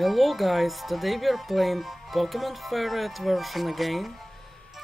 Hello guys, today we are playing Pokemon FireRed version again.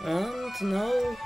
And now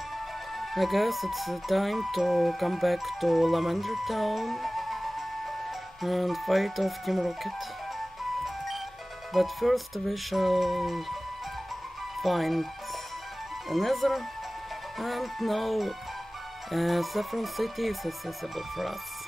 I guess it's the time to come back to Lavender Town and fight off Team Rocket. But first we shall find another. And now uh, Saffron City is accessible for us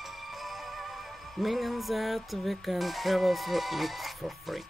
meaning that we can travel through it for free.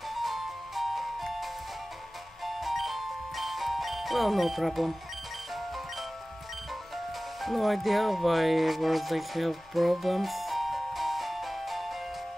Well, no problem. No idea why where they have problems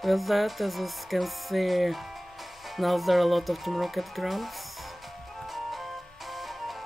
with that, as you can see, now there are a lot of Team Rocket grants,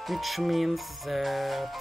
which means that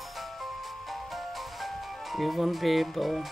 we won't be able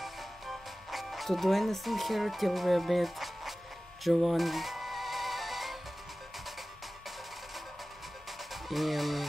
to do anything here till we meet Giovanni in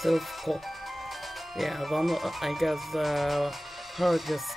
Silph Yeah, one, I guess, uh, the hardest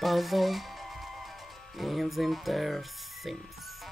puzzle in the entire Sims.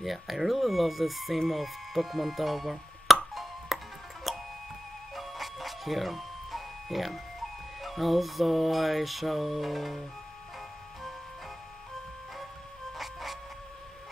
Yeah, I really love this theme of Pokemon Tower. Here, yeah. Also, I shall...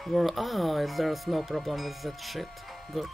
Well, ah, there's no problem with that shit. Good.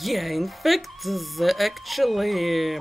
Yeah, in fact, the actually...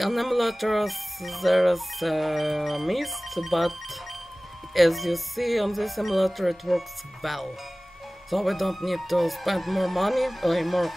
On emulators there's a mist, but as you see on this emulator it works well. So we don't need to spend more money, or more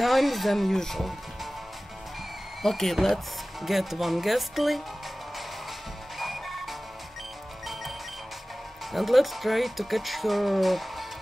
time than usual. Okay, let's get one Gastly. And let's try to catch her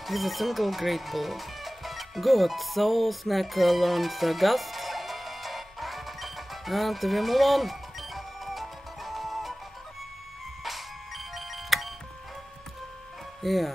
with a single Great Ball. Good, so Snack learns a Gust. And we move on. Yeah,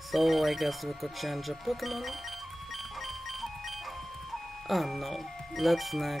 so I guess we could change a Pokemon. Oh no, let's not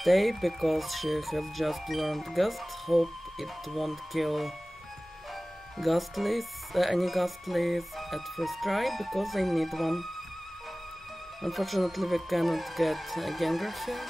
stay because she has just learned Gust. Hope it won't kill Gastlys, uh, any Gastlys at first try because I need one. Unfortunately we cannot get a Gengar here.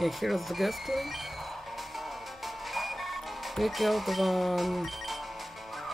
Yeah, here's the Gastly. We killed one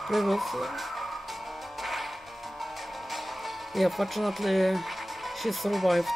previously. Yeah, fortunately, she survived.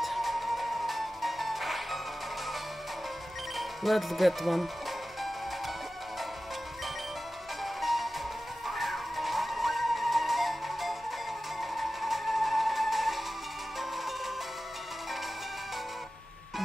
Let's get one.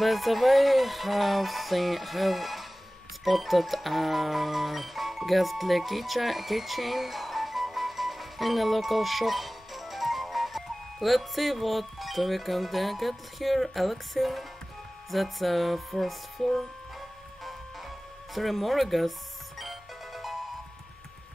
By the way, have seen have spotted a Gastly kitchen in a local shop. Let's see what we can get here. Elixir. That's a first floor. Three guess.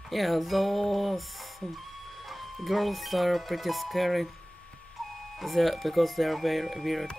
Yeah, those girls are pretty scary. They're, because they're very weird.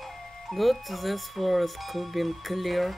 Good, this floor is been cleared.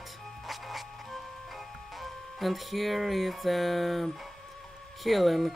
And here is a healing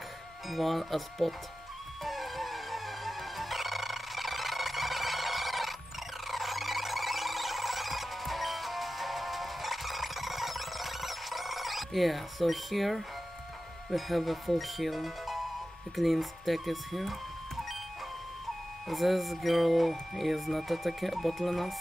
one a spot. Yeah, so here we have a full heal. The clean stack is here. This girl is not attacking bottling us.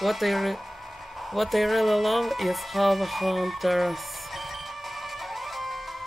What I what I really love is how the Haunters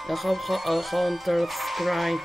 how a Haunter's cry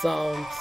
sounds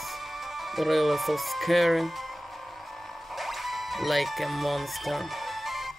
really so scary like a monster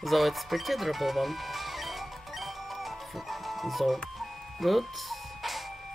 though it's pretty durable one so good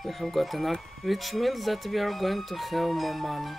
we have got enough which means that we are going to have more money.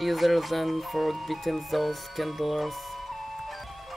Easier than for beating those Channelers.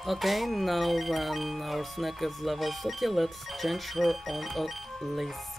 Okay now when our snack is level 30 let's change her on a list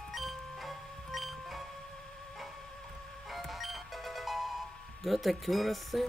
good accuracy?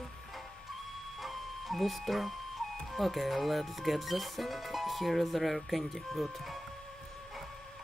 Booster? Okay, let's get this thing. Here is rare candy. Good.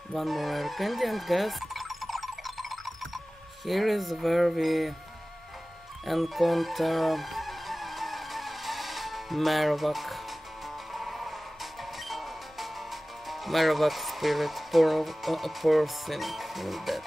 One more rare candy and guess. Here is where we encounter Marowak. Marowak spirit. Poor, uh, poor thing. That.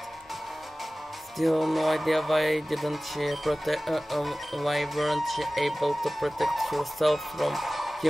Still no idea why didn't she protect, uh, uh, why weren't she able to protect herself from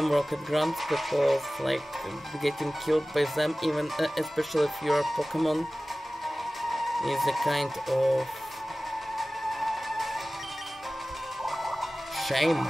Rocket Grunts because like getting killed by them even uh, especially if you're Pokemon is a kind of shame.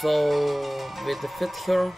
So we defeat her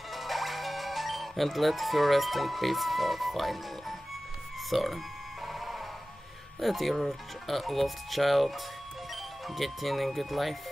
and let her rest in peace for finally. Sorry. Let your uh, lost child get in a good life.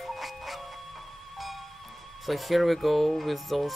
So here we go with those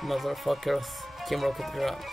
motherfuckers, Team Rocket Grunts.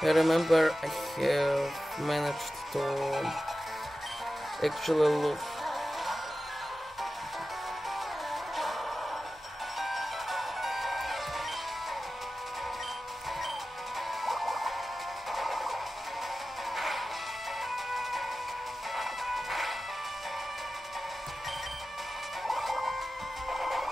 I remember I have managed to actually lose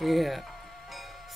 Yeah.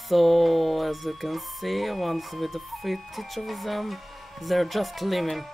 So as you can see, once we defeat each of them, they're just leaving.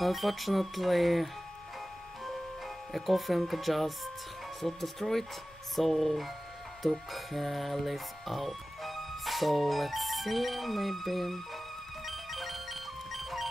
Unfortunately, a coffin just got destroyed, so took uh, Liz out. So let's see, maybe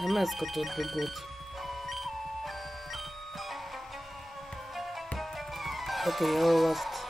a mascot would be good. Okay, I lost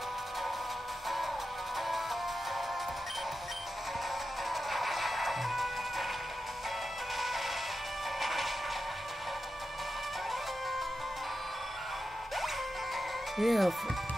Yeah,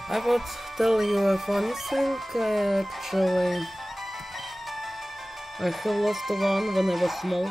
I would tell you a funny thing. Actually I have lost one when I was small.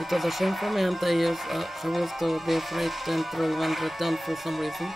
It was a shame for me, and I used, uh, I used to be afraid to enter Town for some reason.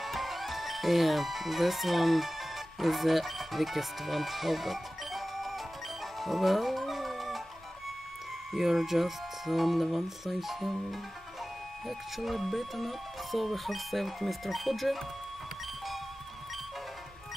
Yeah, this one is the weakest one. How about? Well, you're just um, the ones I have actually beaten up, so we have saved Mr. Fuji.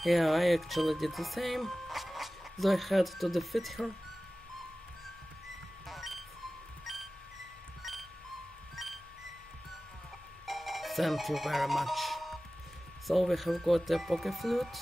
Yeah, I actually did the same, though I had to defeat her. Thank you very much. So we have got a Poke Flute.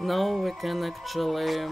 Now we can actually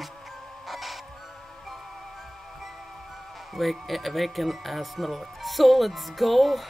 awaken a Snorlax. So let's go.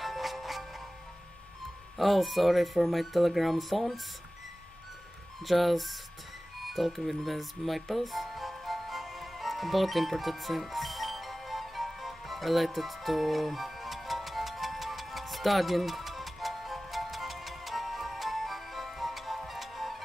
Oh, sorry for my telegram sounds. Just talking with my pals about important things related to studying.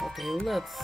Okay, let's.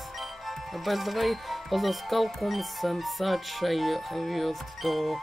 Uh, by the way, all those calcums and such I have used to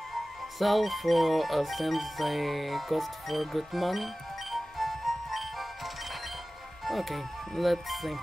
sell for uh, since they cost for good money. Okay, let's see.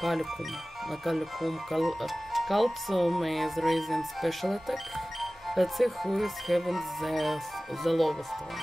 Calicum. Uh, Calicum cal uh, Calcium is raising special attack. Let's see who is having the, the lowest one.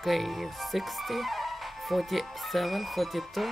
Okay, 60, 47, 42,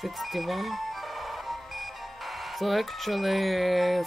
61. So actually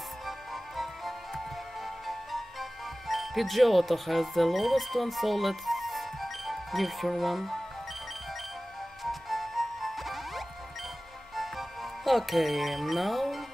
Pidgeotto has the lowest one, so let's give her one. Okay, now...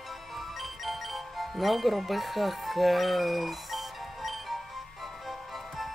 Now Grobeha has...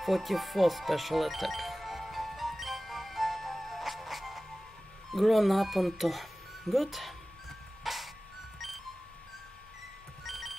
44 special attack. Grown up onto... Good.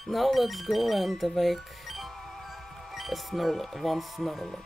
Now let's go and awake a Snorlax, one Snorlax.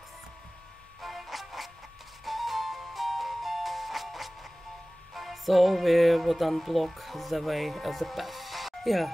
So we would unblock the way as a path. Yeah,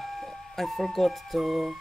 I forgot to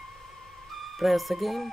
press again.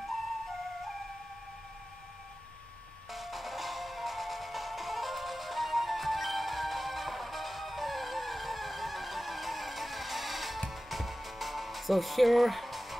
So here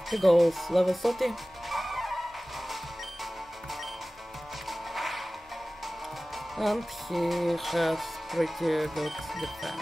he goes, level 30. And he has pretty good defense.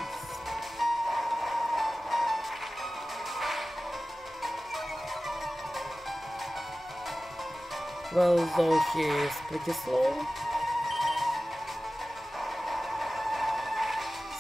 Well, though he is pretty slow,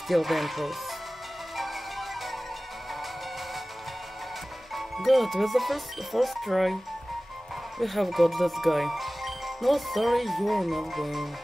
still dangerous. Good, with the first, first try, we have got this guy. No, sorry, you're not going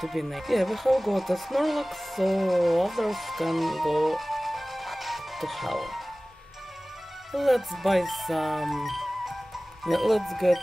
to be next. Yeah, we have got a Snorlax, so others can go to hell. Let's buy some... Yeah, let's get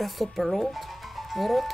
a super road. Road.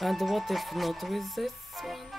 And what if not with this one?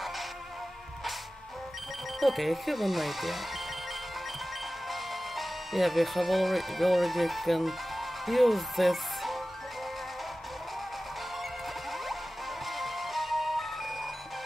Okay, I have an idea. Yeah, we have already we already can use this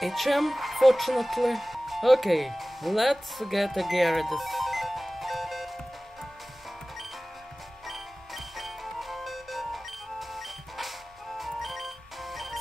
HM, fortunately. Okay, let's get a Gyarados.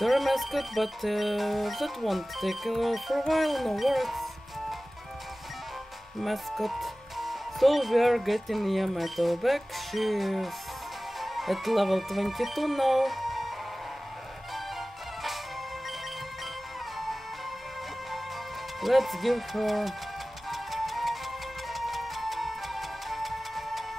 Sorry, mascot, but uh, that won't take uh, for a while, no worries. Mascot. So we are getting Yamato back, she is at level 22 now. Let's give her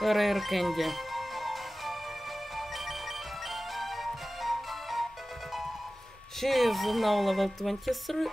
a rare candy. She is now level 23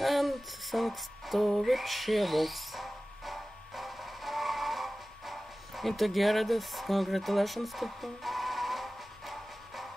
and thanks to which she evolves into Gyarados. Congratulations to her.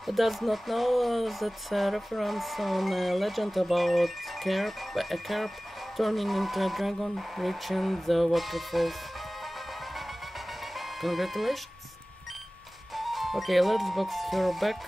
Who does not know uh, that's a reference on a legend about Kerp, a Kerp turning into a dragon, reaching the waterfalls. Congratulations. Okay, let's box her back.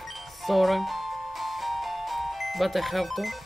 Sorry. But I have to.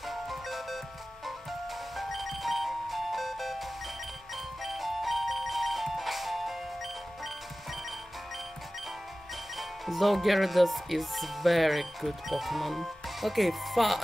Though Gyarados is very good Pokemon. Okay,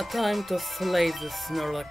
time to slay the Snorlax.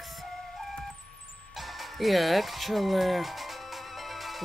Yeah, actually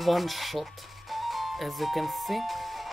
one shot, as you can see.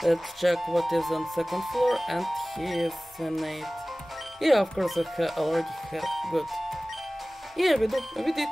Let's check what is on second floor, and he is an 8. Yeah, of course I ha already have, good. Yeah, we, do, we did.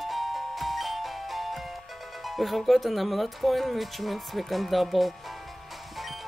We have got an amulet coin, which means we can double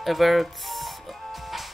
Everett's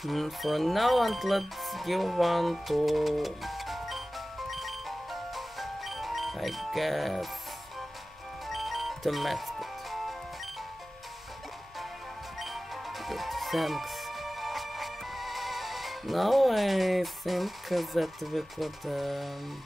Mm, for now and let's give one to I guess the mascot. Good, thanks. Now I think that we could um,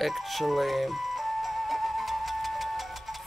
actually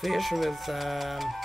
fish with um,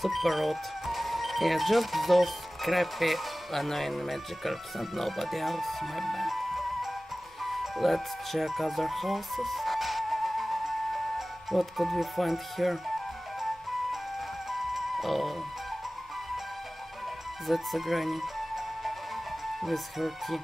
super rod. Yeah, just those crappy annoying Magikarps and nobody else, my bad. Let's check other houses. What could we find here? Oh, that's a granny with her key.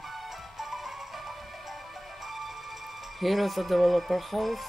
Here is a developer house.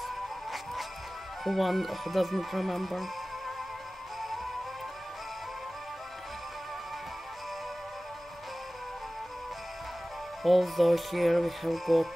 One who doesn't remember? Although here we have got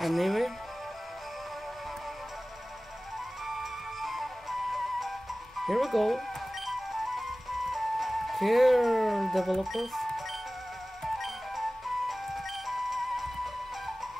anyway here we go. Here developers.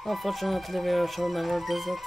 Unfortunately we shall never do that.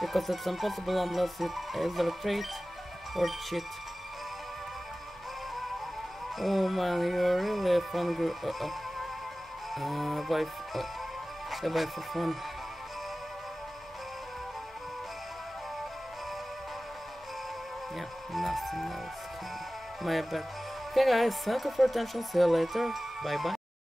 Because it's impossible unless you either trade or cheat Oh man, you're really a fun group. Uh, uh, uh bye. Uh, yeah, bye for fun. Yeah, nothing else. My bad. Okay guys, thank you for attention. See you later. Bye bye.